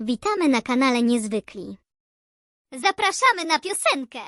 Witamy na kanale Niezwykli. Zapraszamy na piosenkę.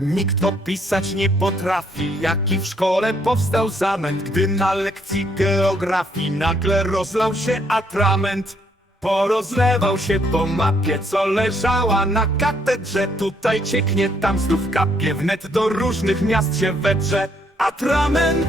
Nikt opisać nie potrafi, jaki w szkole powstał zamęt, gdy na lekcji geografii nagle rozlał się atrament. Porozlewał się po mapie, co leżała na katedrze. Tutaj cieknie, tam znów kapie, wnet do różnych miast się wedrze. Atrament,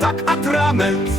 tak atrament.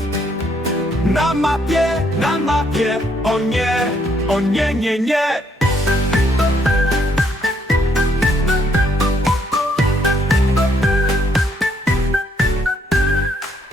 Na mapie, na mapie, o nie, o nie, nie, nie.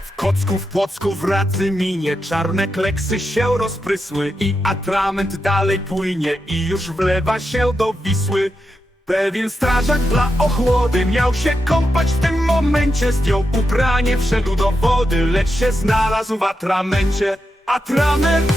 W kocku, w płocku, w Radzyminie Czarne kleksy się rozprysły I atrament dalej płynie I już wlewa się do Wisły Pewien strażak dla ochłody Miał się kąpać w tym momencie Zdjął ubranie, wszedł do wody Lecz się znalazł w atramencie. Atrament,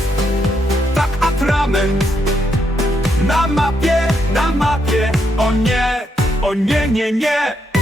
tak atrament. Na mapie, na mapie. O nie, o nie, nie, nie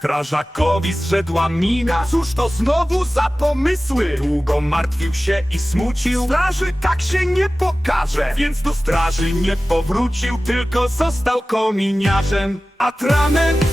Strażakowi zrzedła mina. Cóż to znowu za pomysły? Długo martwił się i smucił. Straży tak się nie pokaże Więc do straży nie powrócił Tylko został kominiarzem. Atrament,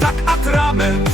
tak atrament.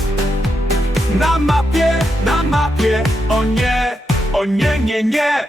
Na mapie, na mapie. O nie, o nie, nie, nie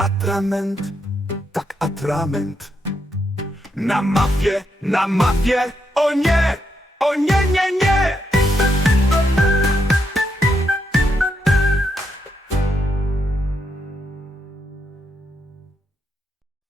Atrament, tak atrament Na mapie, na mapie O nie, o nie, nie, nie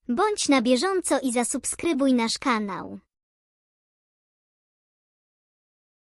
Bądź na bieżąco i zasubskrybuj nasz kanał.